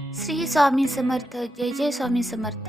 श्री स्वामी समर्थ जय जय स्वामी समर्थ.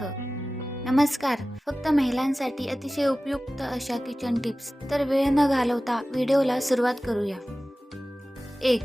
नमस्कार. फक्त महिलांसाठी अतिशय उपयुक्त अशा किचन टिप्स तर वेळ न घालवता व्हिडिओला सुरुवात करूया. एक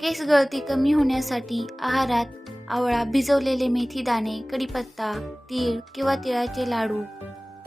केस गळती कमी होण्यासाठी आहारात आवळा भिजवलेले मेथी दाणे कढीपत्ता तीळ किंवा तिळाचे लाडू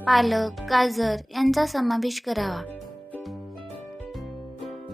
पालक गाजर यांचा समावेश करावा.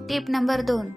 टिप नंबर दोन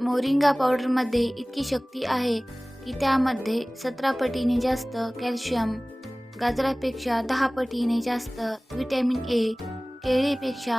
मोरिंगा पावडरमध्ये इतकी शक्ती आहे की त्यामध्ये सतरा पटीने जास्त कॅल्शियम गाजरापेक्षा दहा पटीने जास्त विटॅमिन ए केळीपेक्षा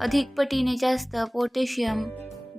अधिक पटीने जास्त पोटॅशियम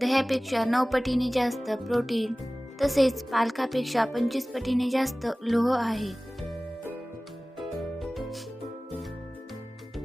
दह्यापेक्षा नऊ पटीने जास्त प्रोटीन तसेच पालकापेक्षा पंचवीस पटीने जास्त लोह आहे.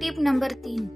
टिप नंबर तीन.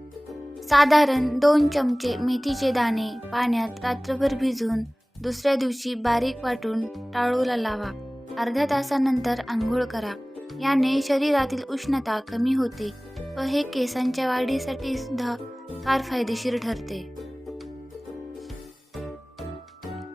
साधारण दोन चमचे मेथीचे दाणे पाण्यात रात्रभर भिजून दुसऱ्या दिवशी बारीक वाटून टाळूला लावा. अर्ध्या तासानंतर आंघोळ करा. याने शरीरातील उष्णता कमी होते व हे केसांच्या वाढीसाठी सुद्धा फार फायदेशीर ठरते.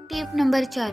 टीप नंबर चार.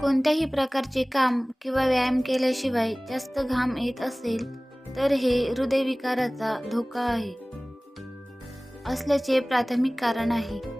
कोणत्याही प्रकारचे काम किंवा व्यायाम केल्याशिवाय जास्त घाम येत असेल तर हे हृदयविकाराचा धोका आहे. असल्याचे प्राथमिक कारण आहे.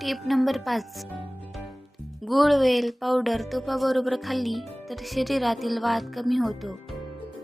टीप नंबर पाच. गुळ वेल पावडर तुपाबरोबर खाल्ली तर शरीरातील वाद कमी होतो.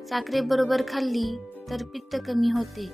साखरेबरोबर खाल्ली तर पित्त कमी होते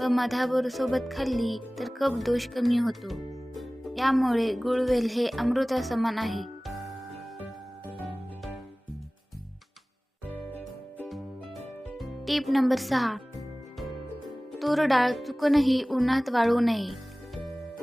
व मधाबरोबर सोबत खाल्ली तर कप दोष कमी होतो. यामुळे गुळवेल हे अमृतासमान आहे. टीप नंबर सहा. तूर डाळ चुकूनही उन्हात वाळू नये.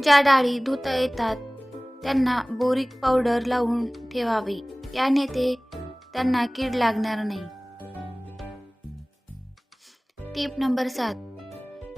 ज्या डाळी धुता येतात त्यांना बोरिक पावडर लावून ठेवावे. याने ते त्यांना कीड लागणार नाही. टीप नंबर सात.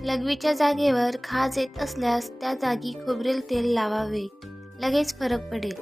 लघवीच्या जागेवर खाज येत असल्यास त्या जागी खोबरेल तेल लावावे. लगेच फरक पडेल.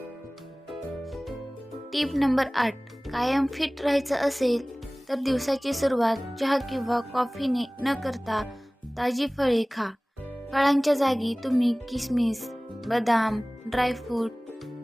टीप नंबर आठ. कायम फिट राहायचं असेल तर दिवसाची सुरुवात चहा किंवा कॉफीने न करता ताजी फळे खा. फळांच्या जागी तुम्ही किसमिस बदाम ड्रायफ्रूट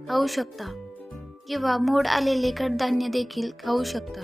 खाऊ शकता किंवा मोड आलेले कडधान्य देखील खाऊ शकता.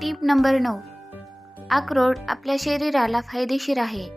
टीप नंबर नऊ. अक्रोड आपल्या शरीराला फायदेशीर आहे.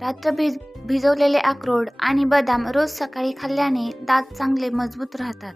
रात्र भिज भिजवलेले अक्रोड आणि बदाम रोज सकाळी खाल्ल्याने दात चांगले मजबूत राहतात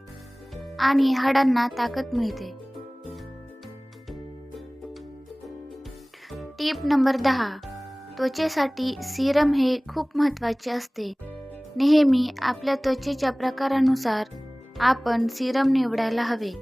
आणि हाडांना ताकद मिळते. टीप नंबर दहा. त्वचेसाठी सिरम हे खूप महत्त्वाचे असते. नेहमी आपल्या त्वचेच्या प्रकारानुसार आपण सिरम निवडायला हवे.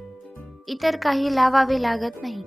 इतर काही लावावे लागत नाही.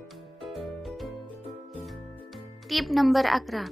टीप नंबर अकरा.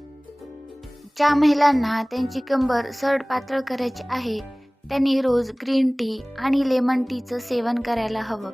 ज्या महिलांना त्यांची कंबर सड पातळ करायची आहे त्यांनी रोज ग्रीन टी आणि लेमन टीचं सेवन करायला हवं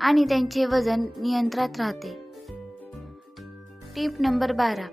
आणि त्यांचे वजन नियंत्रणात राहते. टिप नंबर बारा.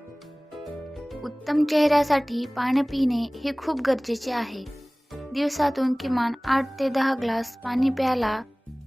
उत्तम चेहऱ्यासाठी पाणी पिणे हे खूप गरजेचे आहे. दिवसातून किमान आठ ते दहा ग्लास पाणी प्याला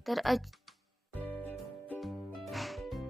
तर अज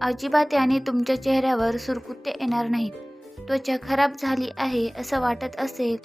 अजिबात याने तुमच्या चेहऱ्यावर सुरकुत्ते येणार नाहीत. त्वचा खराब झाली आहे असं वाटत असेल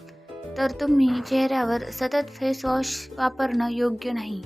तर तुम्ही चेहऱ्यावर सतत फेस वॉश वापरणं योग्य नाही.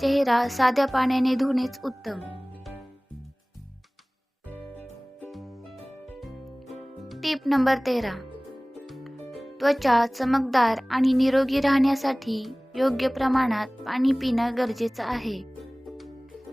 चेहरा साध्या पाण्याने धुणेच उत्तम. टीप नंबर तेरा. त्वचा चमकदार आणि निरोगी राहण्यासाठी योग्य प्रमाणात पाणी पिणं गरजेचं आहे.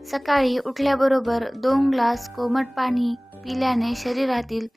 सकाळी उठल्याबरोबर दोन ग्लास कोमट पाणी पिल्याने शरीरातील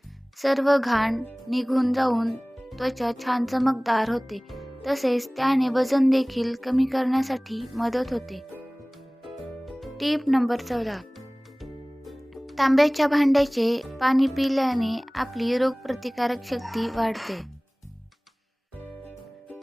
सर्व घाण निघून जाऊन त्वचा छान चमकदार होते. तसेच त्याने वजन देखील कमी करण्यासाठी मदत होते. टीप नंबर चौदा. तांब्याच्या भांड्याचे पाणी पिल्याने आपली रोगप्रतिकारक शक्ती वाढते.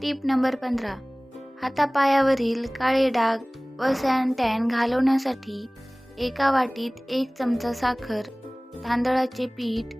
टीप नंबर पंधरा. हातापायावरील काळे डाग व सॅनटॅन घालवण्यासाठी एका वाटीत एक चमचा साखर तांदळाचे पीठ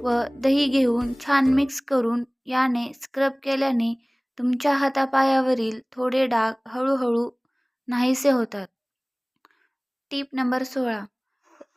व दही घेऊन छान मिक्स करून याने स्क्रब केल्याने तुमच्या हातापायावरील थोडे डाग हळूहळू नाहीसे होतात. टीप नंबर सोळा.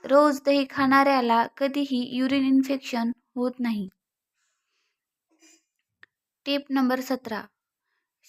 रोज दही खाणाऱ्याला कधीही युरिन इन्फेक्शन होत नाही. टिप नंबर सतरा.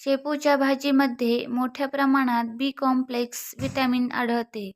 शेपूच्या भाजीमध्ये मोठ्या प्रमाणात बी कॉम्प्लेक्स विटॅमिन आढळते.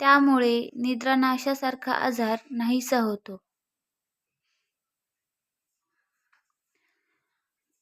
त्यामुळे निद्रानाशासारखा आजार नाहीसा होतो.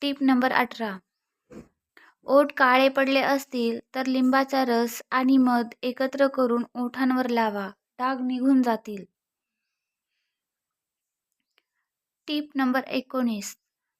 टिप नंबर अठरा. ओठ काळे पडले असतील तर लिंबाचा रस आणि मध एकत्र करून ओठांवर लावा. डाग निघून जातील. टीप नंबर एकोणीस.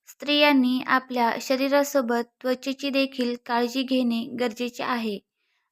स्त्रियांनी आपल्या शरीरासोबत त्वचेची देखील काळजी घेणे गरजेचे आहे.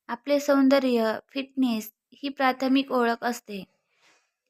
आपले सौंदर्य फिटनेस ही प्राथमिक ओळख असते.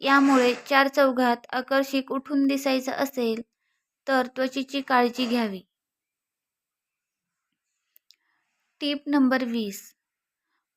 यामुळे चार चौघात आकर्षक उठून दिसायचं असेल तर त्वचेची काळजी घ्यावी. टीप नंबर वीस.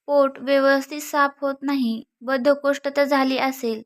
पोट व्यवस्थित साफ होत नाही बद्धकोष्ठता झाली असेल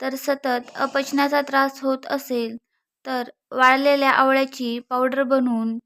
तर सतत अपचनाचा त्रास होत असेल तर वाळलेल्या आवळ्याची पावडर बनवून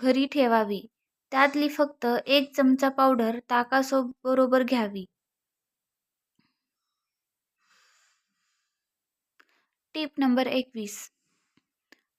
घरी ठेवावी. त्यातली फक्त एक चमचा पावडर ताकासोबरोबर घ्यावी. टीप नंबर एकवीस.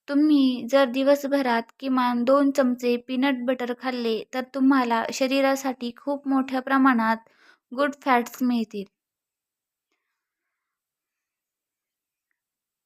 तुम्ही जर दिवसभरात किमान दोन चमचे पीनट बटर खाल्ले तर तुम्हाला शरीरासाठी खूप मोठ्या प्रमाणात गुड फॅट्स मिळतील.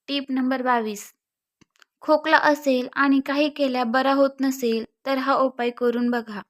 टीप नंबर बावीस. खोकला असेल आणि काही केल्या बरा होत नसेल तर हा उपाय करून बघा.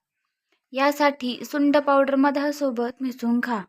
यासाठी सुंड पावडर मधासोबत मिसळून खा.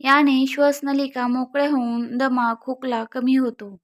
याने श्वासनलिका मोकळ्या होऊन दमा खोकला कमी होतो.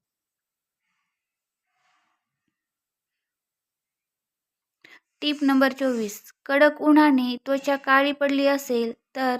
टीप नंबर चोवीस. कडक उन्हाने त्वचा काळी पडली असेल तर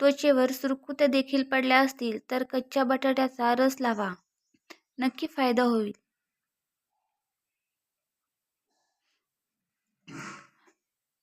त्वचेवर सुरकुत्या देखील पडल्या असतील तर कच्च्या बटाट्याचा रस लावा. नक्की फायदा होईल.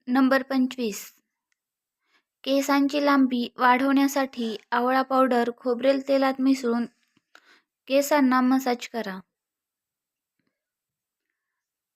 नंबर पंचवीस. केसांची लांबी वाढवण्यासाठी आवळा पावडर खोबरेल तेलात मिसळून केसांना मसाज करा.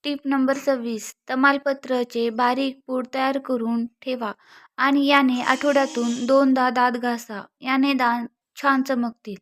टीप नंबर सव्वीस तमालपत्रचे बारीक पूड तयार करून ठेवा आणि याने आठवड्यातून दोनदा दात घासा. याने दात छान चमकतील.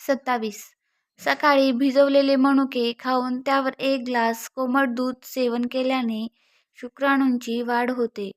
सत्तावीस सकाळी भिजवलेले मनुके खाऊन त्यावर एक ग्लास कोमट दूध सेवन केल्याने शुक्राणूंची वाढ होते.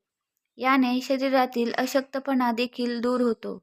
याने शरीरातील अशक्तपणा देखील दूर होतो.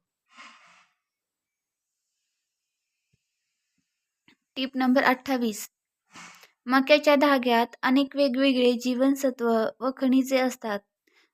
टिप नंबर अठ्ठावीस. मक्याच्या धाग्यात अनेक वेगवेगळे जीवनसत्व व खनिजे असतात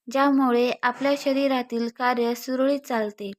ज्यामुळे आपल्या शरीरातील कार्य सुरळीत चालते.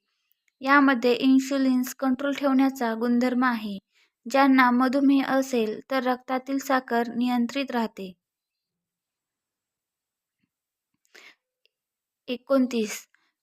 यामध्ये इन्शुलिन्स कंट्रोल ठेवण्याचा गुणधर्म आहे ज्यांना मधुमेह असेल तर रक्तातील साखर नियंत्रित राहते. एकोणतीस.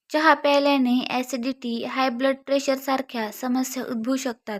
चहा प्यायल्याने ॲसिडिटी हाय ब्लड प्रेशरसारख्या समस्या उद्भवू शकतात.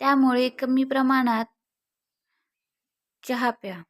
त्यामुळे कमी प्रमाणात चहा प्या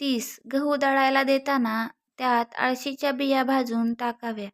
तीस. गहू दळायला देताना त्यात आळशीच्या बिया भाजून टाकाव्या.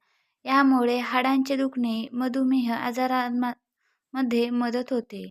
यामुळे हाडांचे दुखणे मधुमेह आजारांमध्ये मदत होते.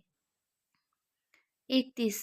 एकतीस.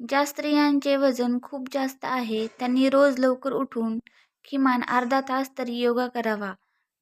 ज्या स्त्रियांचे वजन खूप जास्त आहे त्यांनी रोज लवकर उठून किमान अर्धा तास तरी योगा करावा.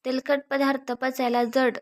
तेलकट पदार्थ पचायला जड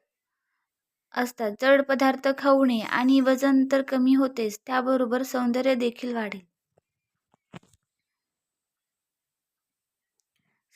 असतात. जड पदार्थ खाऊ नये आणि वजन तर कमी होतेच त्याबरोबर सौंदर्य देखील वाढेल.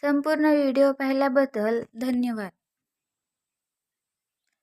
संपूर्ण व्हिडिओ पाहिल्याबद्दल धन्यवाद.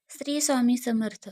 श्री स्वामी समर्थ.